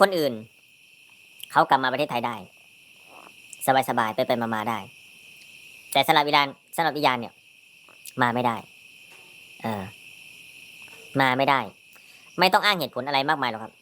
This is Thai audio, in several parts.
คนอื่น เขากลับมาประเทศไทยได้ สบายๆไปไปมามาๆได้ แต่สำหรับอีรานสำหรับอียานเนี่ย มาไม่ได้เออมาไม่ได้ ไม่ต้องอ้างเหตุผลอะไรมากมายหรอกครับ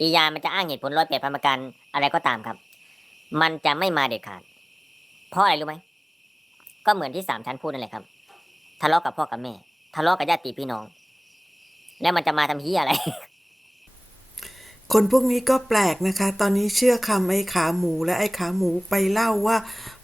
อียามันจะอ้างเหตุผลร้อยเปรียบพันประกันอะไรก็ตามครับ มันจะไม่มาเด็ดขาด เพราะอะไรรู้ไหม ก็เหมือนที่สามชั้นพูดนั่นแหละครับ ทะเลาะกับพ่อกับแม่ ทะเลาะกับญาติพี่น้อง แล้วมันจะมาทำเฮียอะไร คนพวกนี้ก็แปลกนะคะ ตอนนี้เชื่อคำไอ้ขาหมูและไอ้ขาหมูไปเล่าว่า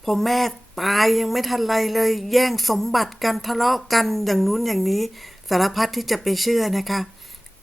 พอแม่ตายยังไม่ทันไรเลย แย่งสมบัติกันทะเลาะกันอย่างนู้นอย่างนี้ สารพัดที่จะไปเชื่อนะคะ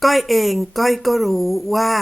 ก้อยเองก้อยก็รู้ว่า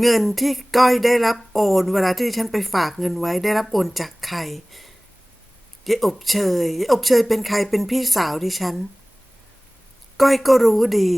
เงินที่ก้อยได้รับโอน เวลาที่ฉันไปฝากเงินไว้ได้รับโอนจากใครยายอบเชยยายอบเชยเป็นใครเป็นพี่สาวดิฉัน ก้อยก็รู้ดี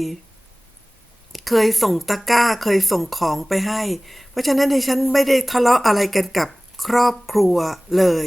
เคยส่งตะกร้าเคยส่งของไปให้ เพราะฉะนั้นดิฉันไม่ได้ทะเลาะอะไรกันกับครอบครัวเลย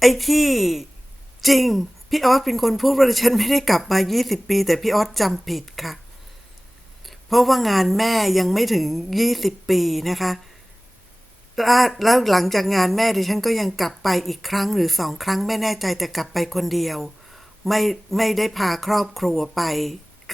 ไอ้ที่จริง พี่ออสเป็นคนพูดว่าฉันไม่ได้กลับมา 20 ปี แต่พี่ออสจำผิดค่ะ เพราะว่างานแม่ยังไม่ถึง 20 ปีนะคะแล้วแล้วหลังจากงานแม่ดิฉันก็ยังกลับไปอีกครั้งหรือสองครั้งไม่แน่ใจแต่กลับไปคนเดียว ไม่ไม่ได้พาครอบครัวไป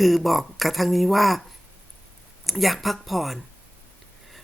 คือบอกกับทางนี้ว่า อยากพักผ่อน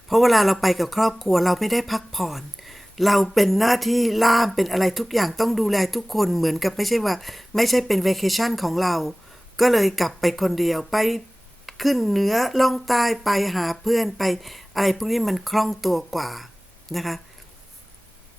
เพราะเวลาเราไปกับครอบครัวเราไม่ได้พักผ่อน เราเป็นหน้าที่ล่ามเป็นอะไรทุกอย่างต้องดูแลทุกคนเหมือนกับไม่ใช่ว่า ไม่ใช่เป็นเว c a ชั่นของเรา ก็เลยกลับไปคนเดียวไปขึ้นเหนือล่องใต้ไปหาเพื่อนไป อะไรพวกนี้มันคล่องตัวกว่านะคะ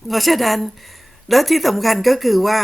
เพราะฉะนั้นแล้วที่สำคัญก็คือว่า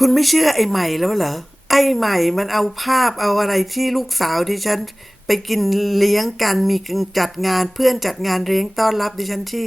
คุณไม่เชื่อไอ้ใหม่แล้วเหรอ อ้ใหม่มันเอาภาพเอาอะไรที่ลูกสาวดิฉันไปกินเลี้ยงกันมีจัดงานเพื่อนจัดงานเลี้ยงต้อนรับดิฉันที่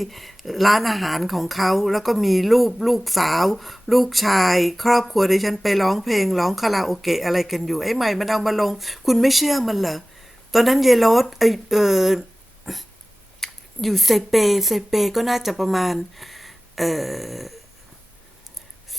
ร้านอาหารของเขา แล้วก็มีรูปลูกสาว ลูกชาย ครอบครัวดิฉันไปร้องเพลงร้องคาราโอเกะอะไรกันอยู่ไอ้ใหม่มันเอามาลง คุณไม่เชื่อมันเหรอตอนนั้นเยโรสไอเอออยู่เซเปเซเปก็น่าจะประมาณ เออ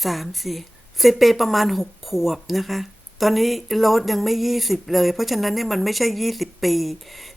สามสี่เซเปประมาณหกขวบนะคะ ตอนนี้โรดยังไม่ยี่สิบเลย เพราะฉะนั้นเนี่ยมันไม่ใช่ยี่สิบปี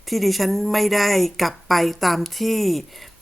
ที่ดิฉันไม่ได้กลับไปตามที่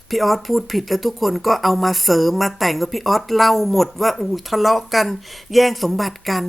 พี่ออสพูดผิดแล้วทุกคนก็เอามาเสริมมาแต่งแล้วพี่ออสเล่าหมดว่าอูทะเลาะกัน แย่งสมบัติกัน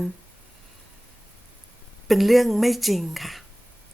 เป็นเรื่องไม่จริงค่ะ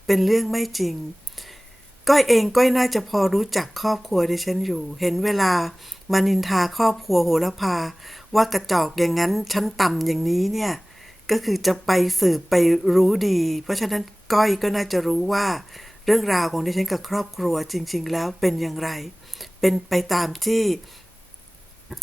เป็นเรื่องไม่จริง ก้อยเองก้อยน่าจะพอรู้จักครอบครัวดิฉันอยู่ เห็นเวลามานินทาครอบครัวโหระพา ว่ากระจอกอย่างนั้นชั้นต่ำอย่างนี้เนี่ย ก็คือจะไปสืบไปรู้ดี เพราะฉะนั้นก้อยก็น่าจะรู้ว่าเรื่องราวของดิฉันกับครอบครัวจริง ๆ แล้วเป็นอย่างไร เป็นไปตามที่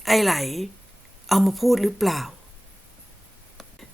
ไอ้ไหล เอามาพูดหรือเปล่า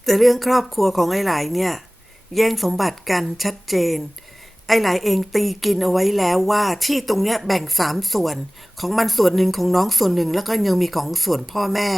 แต่เรื่องครอบครัวของไอ้ไหลเนี่ย แย่งสมบัติกันชัดเจน ไอ้หลายเองตีกินเอาไว้แล้วว่าที่ตรงเนี้ยแบ่งสามส่วน ของมันส่วนหนึ่งของน้องส่วนหนึ่งแล้วก็ยังมีของส่วนพ่อแม่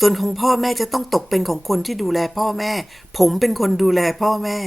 ส่วนของพ่อแม่จะต้องตกเป็นของคนที่ดูแลพ่อแม่ ผมเป็นคนดูแลพ่อแม่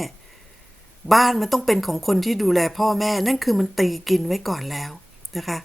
บ้านมันต้องเป็นของคนที่ดูแลพ่อแม่ นั่นคือมันตีกินไว้ก่อนแล้วนะคะ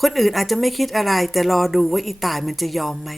คนอื่นอาจจะไม่คิดอะไรแต่รอดูว่าอีตายมันจะยอมไหม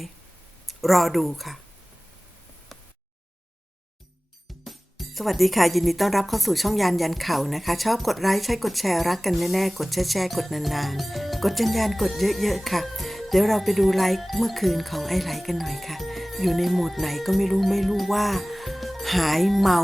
รอดูค่ะ สวัสดีค่ะ ยินดีต้อนรับเข้าสู่ช่องยานยันเข่านะคะ ชอบกดไลค์ใช้กดแชร์รักกันแน่ๆ กดแชร์แชร์กดนานๆ กดยันยันกดเยอะๆค่ะ เดี๋ยวเราไปดูไลค์เมื่อคืนของไอ้ไหลกันหน่อยค่ะ อยู่ในโหมดไหนก็ไม่รู้ไม่รู้ว่า หายเมา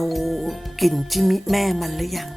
กลิ่นจิมิแม่มันหรือยัง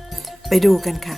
ไปดูกันค่ะ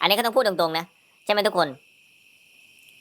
อันนี้ก็ต้องพูดตรงๆนะ ใช่ไหมทุกคน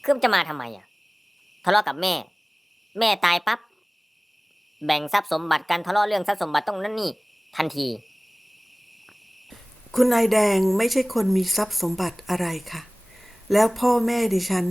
คือจะมาทำไมอะทะเลาะกับแม่ แม่ตายปั๊บแบ่งทรัพย์สมบัติกันทะเลาะเรื่องทรัพย์สมบัติต้องนั่นนี่ ทันที คุณนายแดงไม่ใช่คนมีทรัพย์สมบัติอะไรค่ะ แล้วพ่อแม่ดิฉัน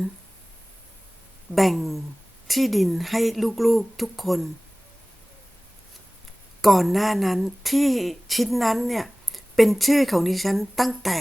แบ่งที่ดินให้ลูกๆทุกคน ก่อนหน้านั้นที่ชิ้นนั้นเนี่ย เป็นชื่อของดิฉันตั้งแต่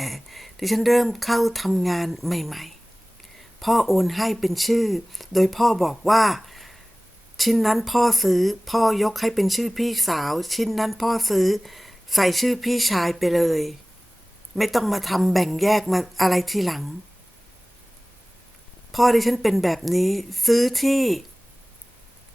ดิฉันเริ่มเข้าทำงานใหม่ ๆ พ่อโอนให้เป็นชื่อ โดยพ่อบอกว่า ชิ้นนั้นพ่อซื้อ พ่อยกให้เป็นชื่อพี่สาว ชิ้นนั้นพ่อซื้อ ใส่ชื่อพี่ชายไปเลย ไม่ต้องมาทำแบ่งแยกมาอะไรทีหลัง พ่อดิฉันเป็นแบบนี้ ซื้อที่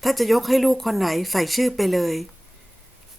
ถ้าจะยกให้ลูกคนไหนใส่ชื่อไปเลย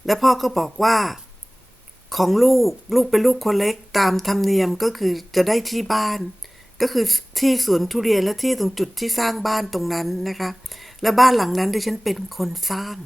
แล้วพ่อก็บอกว่า ของลูกลูกเป็นลูกคนเล็กตามธรรมเนียมก็คือจะได้ที่บ้าน ก็คือที่สวนทุเรียนและที่ตรงจุดที่สร้างบ้านตรงนั้นนะคะ และบ้านหลังนั้นดิฉันเป็นคนสร้าง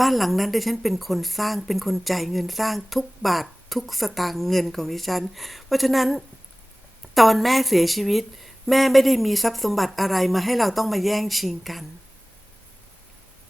บ้านหลังนั้นดิฉันเป็นคนสร้าง เป็นคนจ่ายเงินสร้างทุกบาททุกสตางค์เงินของดิฉัน เพราะฉะนั้นตอนแม่เสียชีวิต แม่ไม่ได้มีทรัพย์สมบัติอะไรมาให้เราต้องมาแย่งชิงกัน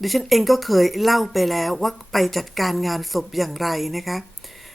ดิฉันเองก็เคยเล่าไปแล้วว่าไปจัดการงานศพอย่างไรนะคะ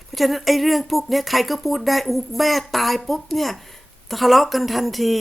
เพราะฉะนั้นไอ้เรื่องพวกนี้ใครก็พูดได้อู้แม่ตายปุ๊บเนี่ยทะเลาะกันทันที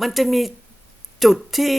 มันจะมีจุดที่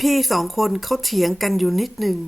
พี่สองคนเขาเถียงกันอยู่นิดนึง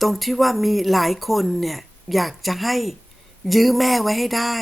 ตรงที่ว่ามีหลายคนเนี่ย อยากจะให้ยื้อแม่ไว้ให้ได้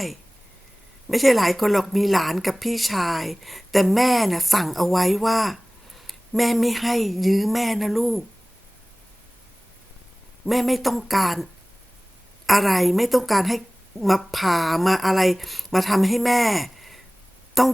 ไม่ใช่หลายคนหรอกมีหลานกับพี่ชาย แต่แม่น่ะ สั่งเอาไว้ว่า แม่ไม่ให้ยื้อแม่นะลูก แม่ไม่ต้องการอะไรไม่ต้องการให้มาผ่ามาอะไร มาทำให้แม่ ต้อง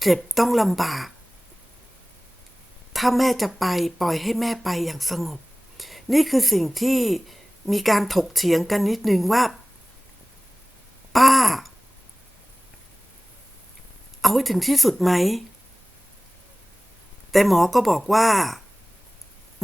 เจ็บต้องลำบาก ถ้าแม่จะไปปล่อยให้แม่ไปอย่างสงบ นี่คือสิ่งที่มีการถกเถียงกันนิดนึงว่า ป้า เอาให้ถึงที่สุดไหม แต่หมอก็บอกว่า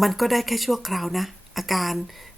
มันก็ได้แค่ชั่วคราวนะ อาการ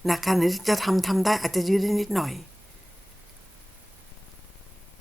หนักขนาดจะทำทำได้อาจจะยืดได้นิดหน่อย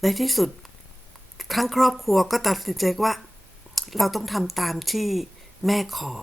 ในที่สุด ทั้งครอบครัวก็ตัดสินใจว่า เราต้องทำตามที่แม่ขอ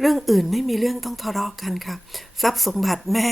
เรื่องอื่นไม่มีเรื่องต้องทะเลาะกันค่ะ ทรัพย์สมบัติแม่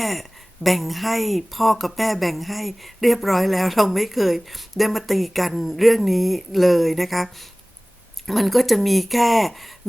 แบ่งให้พ่อกับแม่แบ่งให้เรียบร้อยแล้วเราไม่เคยได้มาตีกันเรื่องนี้เลยนะคะ มันก็จะมีแค่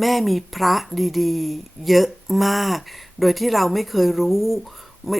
แม่มีพระดีๆ เยอะมาก โดยที่เราไม่เคยรู้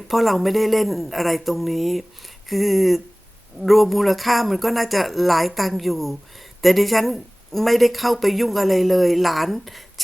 เพราะเราไม่ได้เล่นอะไรตรงนี้ คือ รวมมูลค่ามันก็น่าจะหลายตังอยู่ แต่ดิฉันไม่ได้เข้าไปยุ่งอะไรเลย หลาน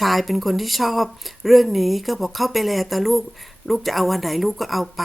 ชายเป็นคนที่ชอบ เรื่องนี้ก็บอกเข้าไปแลแต่ลูก ลูกจะเอาวันไหนลูกก็เอาไป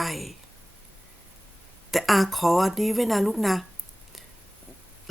แต่อาขออันนี้ไว้นะลูกนะ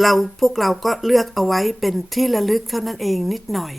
เราพวกเราก็เลือกเอาไว้เป็นที่ระลึกเท่านั้นเองนิดหน่อย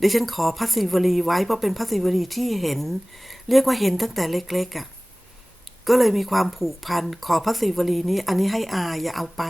ดิฉันขอพระศิวลีไว้เพราะเป็นพระศิวลีที่เห็น เรียกว่าเห็นตั้งแต่เล็กๆอะ่ะ ก็เลยมีความผูกพันขอพระศิวลีนี้ อันนี้ให้อาอย่าเอาไป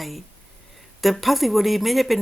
แต่พระศิวลีไม่ใช่เป็น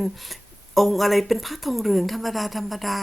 องค์อะไรเป็นพระทองเหลืองธรรมดาธรรมดา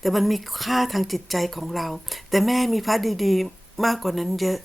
แต่มันมีค่าทางจิตใจของเรา แต่แม่มีพระดีๆ มากกว่านั้นเยอะ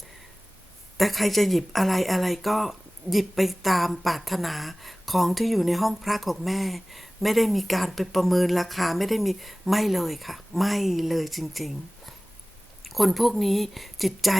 แต่ใครจะหยิบอะไรอะไรก็หยิบไปตามปรารถนาของที่อยู่ในห้องพระของแม่ ไม่ได้มีการไปประเมินราคาไม่ได้มีไม่เลยค่ะ ไม่เลยจริง ๆ คนพวกนี้จิตใจ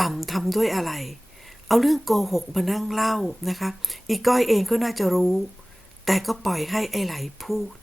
ต่ำทำด้วยอะไร เอาเรื่องโกหกมานั่งเล่านะคะ อีก้อยเองก็น่าจะรู้ แต่ก็ปล่อยให้ไอ้ไหลพูด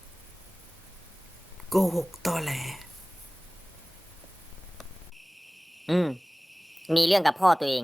โกหกตอแหล อืม มีเรื่องกับพ่อตัวเอง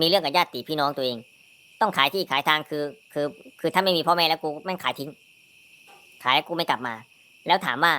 มีเรื่องกับญาติพี่น้องตัวเอง ต้องขายที่ขายทางคือ คือ คือถ้าไม่มีพ่อแม่แล้วกูแม่งขายทิ้ง ขายแล้วกูไม่กลับมา แล้วถามว่า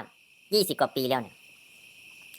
ยี่สิบกว่าปีแล้วเนี่ย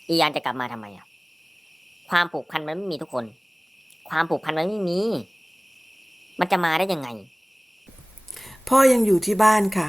อียานจะกลับมาทำไมอะ ความผูกพันมันไม่มีทุกคน ความผูกพันมันไม่มี มันจะมาได้ยังไง พ่อยังอยู่ที่บ้านค่ะ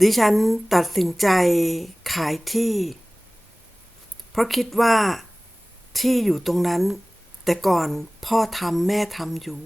ดิฉันตัดสินใจขายที่ เพราะคิดว่าที่อยู่ตรงนั้น แต่ก่อนพ่อทำแม่ทำอยู่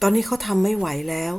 ตอนนี้เขาทำไม่ไหวแล้ว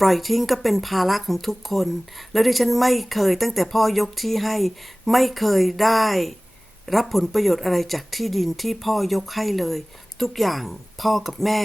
ปล่อยทิ้งก็เป็นภาระของทุกคน แล้วดิฉันไม่เคยตั้งแต่พ่อยกที่ให้ ไม่เคยได้ รับผลประโยชน์อะไรจากที่ดินที่พ่อยกให้เลย ทุกอย่างพ่อกับแม่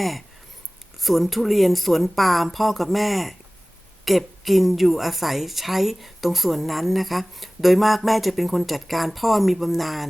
สวนทุเรียนสวนปาล์มพ่อกับแม่ เก็บกินอยู่อาศัยใช้ตรงส่วนนั้นนะคะ โดยมากแม่จะเป็นคนจัดการพ่อมีบำนาญ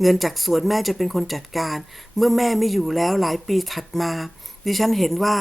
เงินจากสวนแม่จะเป็นคนจัดการ เมื่อแม่ไม่อยู่แล้วหลายปีถัดมา ดิฉันเห็นว่า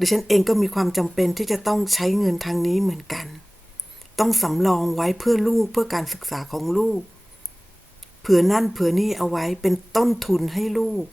ดิฉันเองก็มีความจำเป็นที่จะต้องใช้เงินทางนี้เหมือนกัน ต้องสำรองไว้เพื่อลูกเพื่อการศึกษาของลูก เผื่อนั่นเผื่อนี่เอาไว้เป็นต้นทุนให้ลูก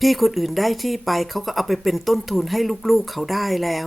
พี่คนอื่นได้ที่ไปเขาก็เอาไปเป็นต้นทุนให้ลูกๆเขาได้แล้ว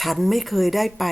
ฉันไม่เคยได้ไป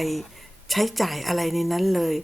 ใช้จ่ายอะไรในนั้นเลย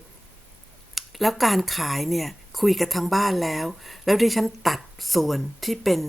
แล้วการขายเนี่ยคุยกับทางบ้านแล้ว แล้วดิฉันตัดส่วนที่เป็น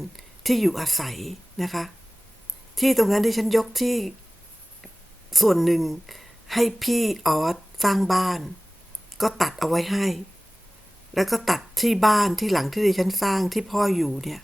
ที่อยู่อาศัยนะคะ ที่ตรงนั้นดิฉันยกที่ส่วนหนึ่งให้พี่ออสสร้างบ้าน ก็ตัดเอาไว้ให้ แล้วก็ตัด ที่บ้านที่หลังที่ดิฉันสร้างที่พ่ออยู่เนี่ย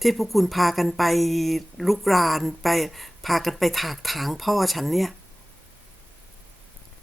ที่พวกคุณพากันไปลุกรานไป พากันไปถากถางพ่อฉันเนี่ย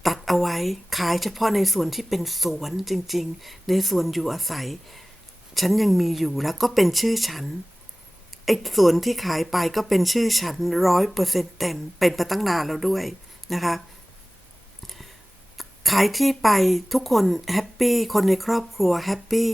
ตัดเอาไว้ขายเฉพาะในส่วนที่เป็นสวนจริง ๆ ในส่วนอยู่อาศัย ฉันยังมีอยู่แล้วก็เป็นชื่อฉันไอ้ส่วนที่ขายไปก็เป็นชื่อฉันร้อยเปอร์เซ็นเต็ม เป็นมาตั้งนานแล้วด้วยนะคะ ขายที่ไปทุกคนแฮปปี้คนในครอบครัวแฮปปี้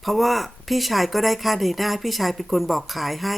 เพราะว่าพี่ชายก็ได้ค่าในหน้า พี่ชายเป็นคนบอกขายให้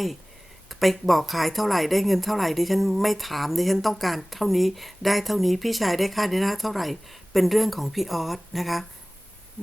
ไปบอกขายเท่าไหร่ได้เงินเท่าไหร่ดิฉันไม่ถามดิฉันต้องการเท่านี้ได้เท่านี้พี่ชายได้ค่าในหน้าเท่าไหร่ เป็นเรื่องของพี่ออสนะคะ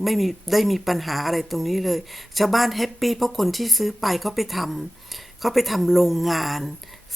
ไม่มีได้มีปัญหาอะไรตรงนี้เลย ชาวบ้านแฮปปี้เพราะคนที่ซื้อไปเขาไปทำเขาไปทำโรงงาน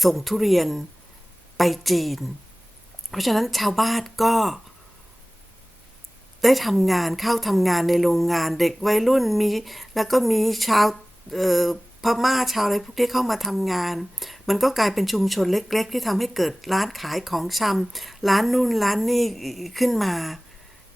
ส่งทุเรียนไปจีน เพราะฉะนั้นชาวบ้านก็ ได้ทำงานเข้าทำงานในโรงงานเด็กวัยรุ่นมี แล้วก็มีชาวพม่าชาวอะไรพวกที่เข้ามาทำงาน มันก็กลายเป็นชุมชนเล็ก ๆ ที่ทำให้เกิดร้านขายของชำร้านนู่นร้านนี่ขึ้นมา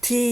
ที่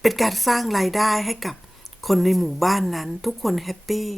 เป็นการสร้างรายได้ให้กับคนในหมู่บ้านนั้น ทุกคนแฮปปี้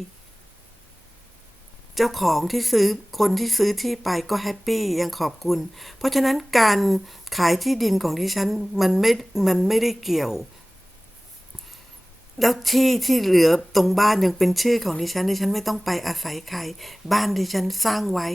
เจ้าของที่ซื้อคนที่ซื้อที่ไปก็แฮปปี้ยังขอบคุณ เพราะฉะนั้นการขายที่ดินของดิฉันมันไม่มันไม่ได้เกี่ยว แล้วที่ที่เหลือตรงบ้านยังเป็นชื่อของดิฉันดิฉันไม่ต้องไปอาศัยใคร บ้านดิฉันสร้างไว้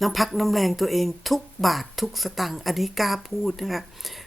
น้ำพักน้ำแรงตัวเองทุกบาททุกสตังค์อันนี้กล้าพูดนะคะ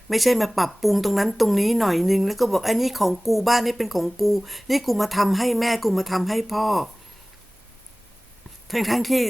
ไม่ใช่มาปรับปรุงตรงนั้นตรงนี้หน่อยนึง แล้วก็บอกอันนี้ของกูบ้านนี้เป็นของกู นี่กูมาทำให้แม่กูมาทำให้พ่อ ทั้งทั้งที่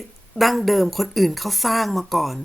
ดั้งเดิมคนอื่นเขาสร้างมาก่อน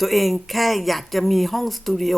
ตัวเองแค่อยากจะมีห้องสตูดิโอ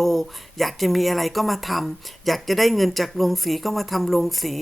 อยากจะมีอะไรก็มาทำอยากจะได้เงินจากโรงสีก็มาทำโรงสี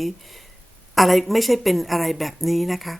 อะไรไม่ใช่เป็นอะไรแบบนี้นะคะ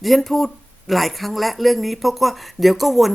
ดิฉันพูดหลายครั้งและเรื่องนี้เพราะว่าเดี๋ยวก็วน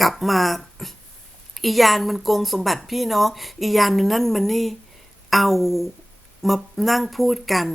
กลับมา อียานมันโกงสมบัติพี่น้อง อียานมันนั่นมันนี่เอามานั่งพูดกัน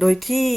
โดยที่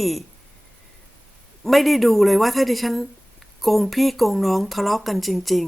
ไม่ได้ดูเลยว่าถ้าดิฉัน โกงพี่โกงน้องทะเลาะกันจริง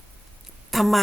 ๆทำไม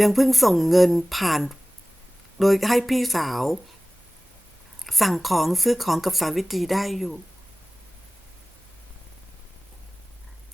ยังเพิ่งส่งเงินผ่าน โดยให้พี่สาว สั่งของซื้อของกับสาวิตรีได้อยู่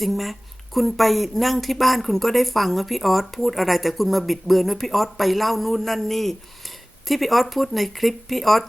จริงไหมคุณไปนั่งที่บ้านคุณก็ได้ฟังว่าพี่ออสพูดอะไร แต่คุณมาบิดเบือนว่าพี่ออสไปเล่านู่นนั่นนี่ ที่พี่ออสพูดในคลิปพี่ออส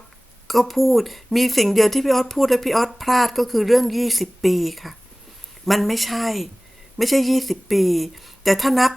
ก็พูด มีสิ่งเดียวที่พี่ออสพูดและพี่ออสพลาดก็คือเรื่องยี่สิบปีค่ะ มันไม่ใช่ ไม่ใช่ยี่สิบปี แต่ถ้านับ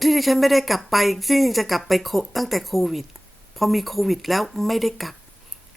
ที่ดิฉันไม่ได้กลับไปซึ่งจะกลับไปตั้งแต่โควิด พอมีโควิดแล้วไม่ได้กลับ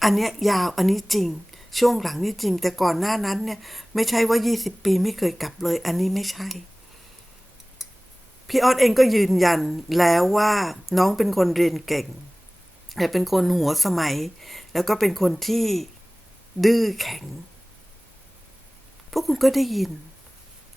อันเนี้ยยาวอันนี้จริง ช่วงหลังนี่จริง แต่ก่อนหน้านั้นเนี่ย ไม่ใช่ว่า20ปีไม่เคยกลับเลย อันนี้ไม่ใช่ พี่ออสเองก็ยืนยันแล้วว่าน้องเป็นคนเรียนเก่ง แต่เป็นคนหัวสมัย แล้วก็เป็นคนที่ดื้อแข็ง คุณก็ได้ยิน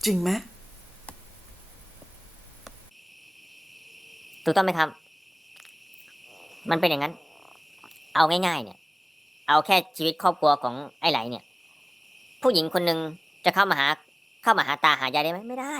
จริงไหมถูกต้องไหมครับ มันเป็นอย่างนั้น เอาง่ายๆ เนี่ย เอาแค่ชีวิตครอบครัวของไอ้ไหลเนี่ย ผู้หญิงคนหนึ่งจะเข้ามาหา เข้ามาหาตาหายายได้ไหมไม่ได้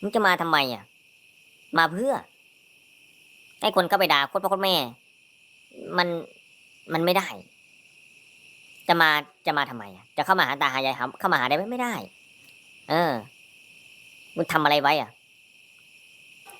มึงจะมาทำไมอะ มาเพื่อ ให้คนเข้าไปด่าโคตรพ่อโคตรแม่ มัน มันไม่ได้ จะมาจะมาทำไมจะเข้ามาหาตาหายายหาเข้ามาหาได้ไหมไม่ได้ เออมึงทำอะไรไว้อะ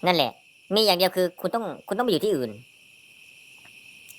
นั่นแหละ มีอย่างเดียวคือ คุณต้องคุณต้องไปอยู่ที่อื่น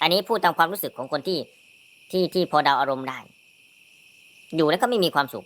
อันนี้พูดตามความรู้สึกของคนที่ที่ที่พอเดาอารมณ์ได้ อยู่แล้วก็ไม่มีความสุข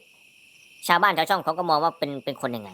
ชาวบ้านชาวช่องเขาก็มองว่าเป็นเป็นคนยังไง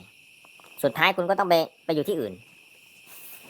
สุดท้ายคุณก็ต้องไปไปอยู่ที่อื่น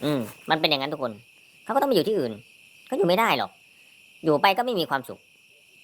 อืม มันเป็นอย่างนั้นทุกคน เขาก็ต้องไปอยู่ที่อื่นเขาอยู่ไม่ได้หรอก อยู่ไปก็ไม่มีความสุข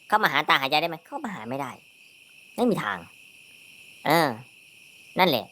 เข้ามาหาตาหายายได้ไหมเข้ามาหาไม่ได้ ไม่มีทาง เออ นั่นแหละ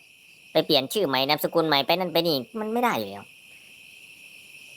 ไปเปลี่ยนชื่อใหม่นามสกุลใหม่ไปนั่นไปนี่มันไม่ได้อยู่แล้ว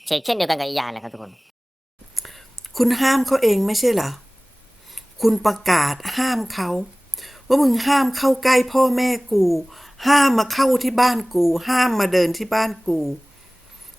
เช่นเช่นเดียวกันกับอียานแหละครับทุกคน คุณห้ามเขาเองไม่ใช่เหรอคุณประกาศห้ามเขาว่ามึงห้ามเข้าใกล้พ่อแม่กู ห้ามมาเข้าที่บ้านกู ห้ามมาเดินที่บ้านกู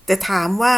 แต่ถามว่า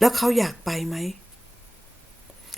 แล้วเขาอยากไปไหม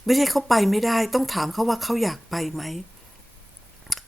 ไม่ใช่เขาไปไม่ได้ ต้องถามเขาว่าเขาอยากไปไหม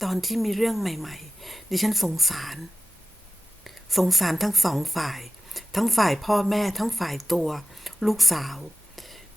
ตอนที่มีเรื่องใหม่ ๆ ดิฉันสงสาร สงสารทั้งสองฝ่าย ทั้งฝ่ายพ่อแม่ทั้งฝ่ายตัว ลูกสาว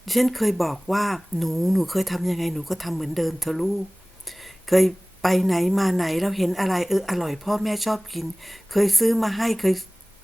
ดิฉันเคยบอกว่าหนูหนูเคยทำยังไงหนูก็ทำเหมือนเดิมเธอลูก เคยไปไหนมาไหนเราเห็นอะไรเอออร่อย พ่อแม่ชอบกิน เคยซื้อมาให้เคย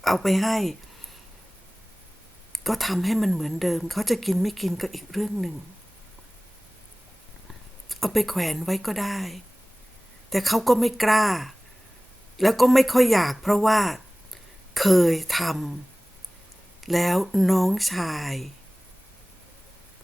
เอาไปให้ ก็ทำให้มันเหมือนเดิม เขาจะกินไม่กินก็อีกเรื่องหนึ่ง เอาไปแขวนไว้ก็ได้ แต่เขาก็ไม่กล้า แล้วก็ไม่ค่อยอยากเพราะว่าเคยทำแล้วน้องชาย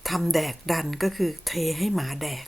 ทำแดกดันก็คือเทให้หมาแดก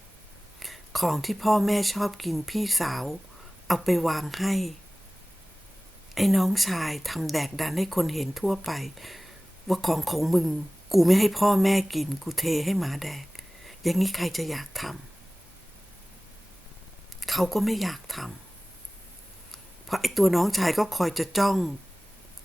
ของที่พ่อแม่ชอบกินพี่สาว เอาไปวางให้ ไอ้น้องชายทำแดกดันให้คนเห็นทั่วไป ว่าของของมึง กูไม่ให้พ่อแม่กิน กูเทให้หมาแดก อย่างนี้ใครจะอยากทำ เขาก็ไม่อยากทำเพราะไอ้ตัวน้องชายก็คอยจะจ้อง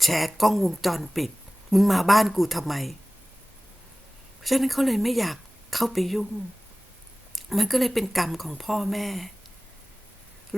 แชร์กล้องวงจรปิด มึงมาบ้านกูทำไม เพราะฉะนั้นเขาเลยไม่อยากเข้าไปยุ่ง มันก็เลยเป็นกรรมของพ่อแม่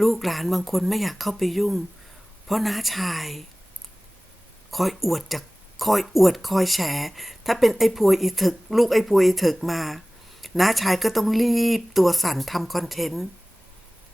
ลูกหลานบางคนไม่อยากเข้าไปยุ่ง เพราะน้าชาย คอยอวดจากคอยอวดคอยแฉ ถ้าเป็นไอ้พวยอีถึก ลูกไอ้พวยอีถึกมาน้าชายก็ต้องรีบตัวสั่นทำคอนเทนต์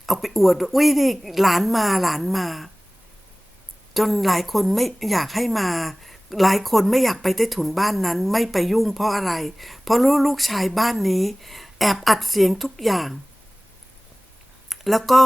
เอาไปอวดอุ้ยนี่หลานมาหลานมา จนหลายคนไม่อยากให้มา หลายคนไม่อยากไปใต้ถุนบ้านนั้น ไม่ไปยุ่งเพราะอะไร เพราะรู้ลูกชายบ้านนี้ แอบอัดเสียงทุกอย่าง แล้วก็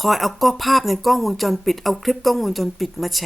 คอยเอาก็ภาพในกล้องวงจรปิด เอาคลิปกล้องวงจรปิดมาแฉ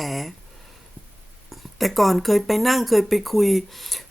แต่ก่อนเคยไปนั่งเคยไปคุย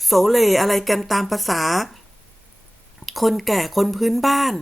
โสเลอะไรกันตามภาษา คนแก่คนพื้นบ้าน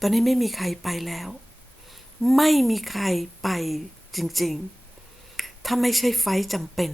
ตอนนี้ไม่มีใครไปแล้ว ไม่มีใครไปจริงๆ ถ้าไม่ใช่ไฟจำเป็น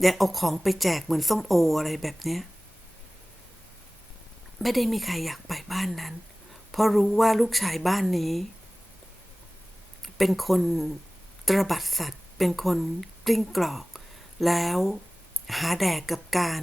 อยากเอาของไปแจกเหมือนส้มโออะไรแบบเนี้ย ไม่ได้มีใครอยากไปบ้านนั้น เพราะรู้ว่าลูกชายบ้านนี้ เป็นคนตระบัดสัตว์ เป็นคนกลิ้งกรอก แล้วหาแดกกับการ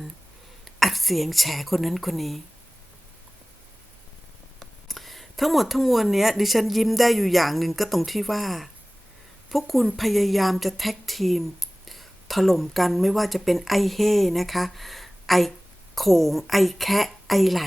อัดเสียงแฉคนนั้นคนนี้ ทั้งหมดทั้งมวลเนี้ยดิฉันยิ้มได้อยู่อย่างหนึ่งก็ตรงที่ว่า พวกคุณพยายามจะแท็กทีม ถล่มกันไม่ว่าจะเป็นไอเฮนะคะ ไอโขงไอแคะไอไหล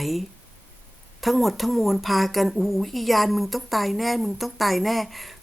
ทั้งหมดทั้งมวลพากันอู้อียานมึงต้องตายแน่ มึงต้องตายแน่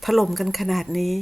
ถล่มกันขนาดนี้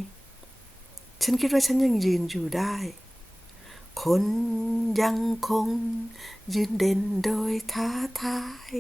ฉันคิดว่าฉันยังยืนอยู่ได้ คนยังคงยืนเด่นโดยท้าทาย